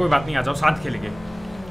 कोई बात नहीं, आ जाओ, साथ खेलेंगे।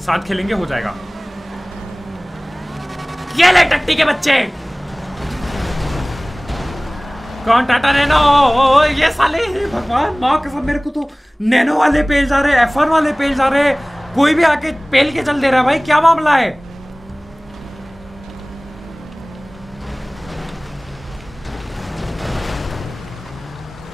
साथ खेलेंगे, हो जाएगा। ये ले टट्टी के बच्चे! कौन टाटा नैनो? ये साले भगवान, माँ कसम मेरे को तो नैनो वाले पेल जा रहे एफ़ वाले पेल जा रहे कोई भी आके पेल के चल दे रहा है भाई, क्या मामला है?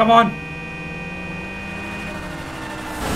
कम ऑन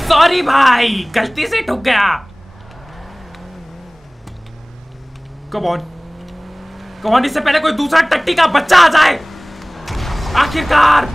सॉरी भाई. गलती से ठुक गया. कम ऑन कम ऑन इससे पहले कोई दूसरा टट्टी का बच्चा आ जाए. आखिरकार.